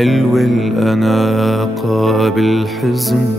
حلو الأناقة بالحزن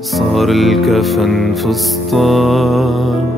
صار الكفن فستان.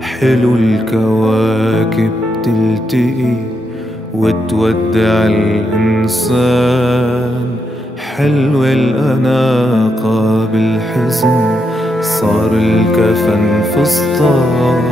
حلو الكواكب تلتقي وتودع الإنسان. حلو الأناقة بالحزن صار الكفن فستان.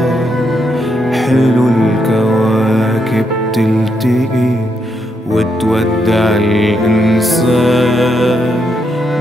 حلو الكواكب تلتقي وتودع الإنسان.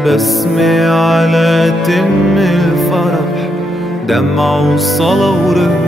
بسمة على تم الفرح دمع وصلاة ورهبان.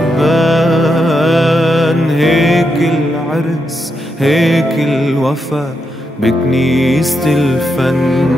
هيك العرس هيك الوفا بكنيسة الفنان.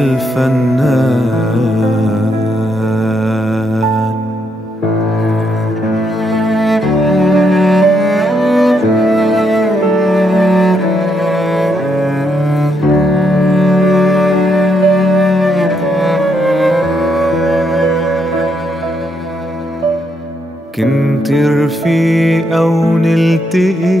كنت رفيقة ونلتقي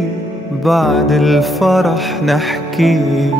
بعد الفرح نحكي.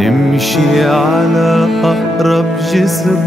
نمشي على أقرب جسر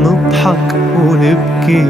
نضحك ونبكي.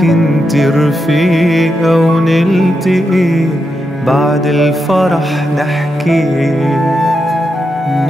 كنت رفيقة ونلتقي بعد الفرح نحكي.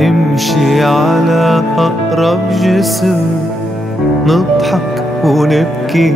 نمشي على أقرب جسر نضحك ونبكي.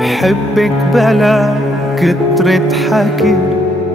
بحبك بلا كترة حكي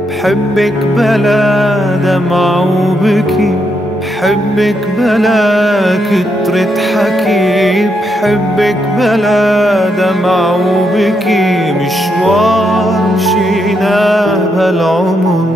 بحبك بلا دمع وبكي. بحبك بلا كترة حكي بحبك بلا دمع وبكي. مشوار مشينا بهالعمر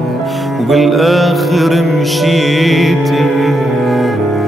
وبالآخر مشيتي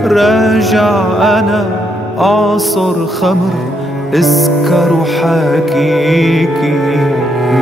راجع أنا أعصر خمر اسكر وحاكيكي.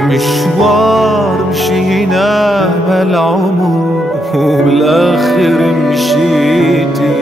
مشوار مشينا بالعمر وبالآخر مشيتي.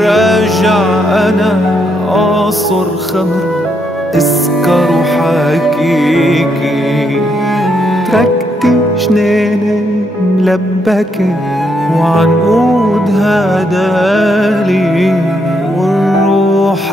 راجع أنا اعصر خمر اسكر وحاكيكي. تركتي جنيني ملبكة وعنقود هدالي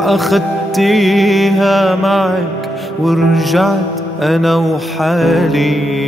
أخدتيها معك ورجعت أنا وحالي.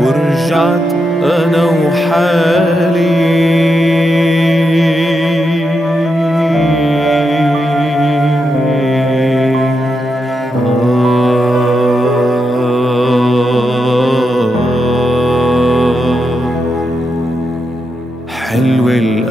ورجعت أنا وحالي.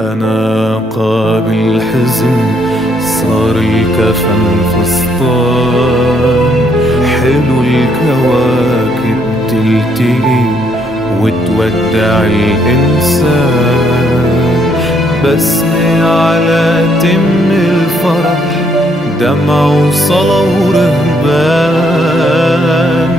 الأناقة بالحزن صار الكفن فستان. حلو الكواكب تلتقي وتودع الإنسان. بسمة على تم الفرح دمع وصلاة ورهبان.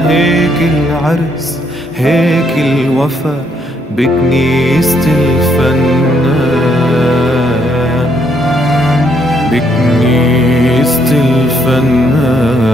هيك العرس هيك الوفا بكنيسة الفنان. الفنان.